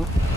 Uhum.